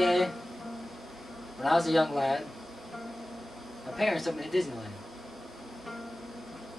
day, when I was a young lad, my parents took me to Disneyland.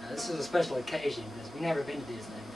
Now, this was a special occasion because we never been to Disneyland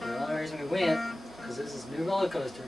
before. The only reason we went because this is new roller coaster.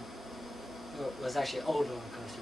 Well, it was actually an old roller coaster.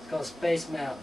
It's called Space Mountain.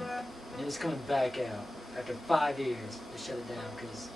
And it was coming back out after five years. They shut it down because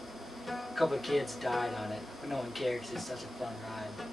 a couple of kids died on it, but no one cared because it's such a fun ride.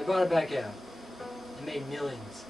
They brought it back out. It made millions.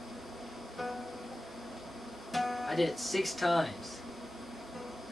I did it six times.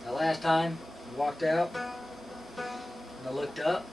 The last time, I walked out, and I looked up,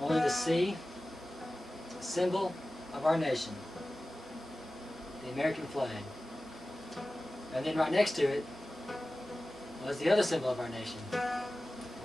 only to see a symbol of our nation, the American flag. And then right next to it was the other symbol of our nation, the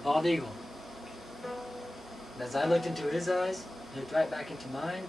bald eagle. And as I looked into his eyes, looked right back into mine,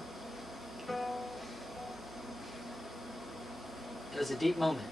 it was a deep moment.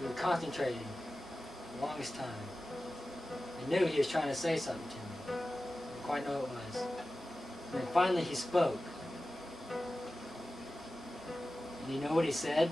We were concentrating the longest time. I knew he was trying to say something to me. I didn't quite know what it was. And then finally he spoke. And you know what he said?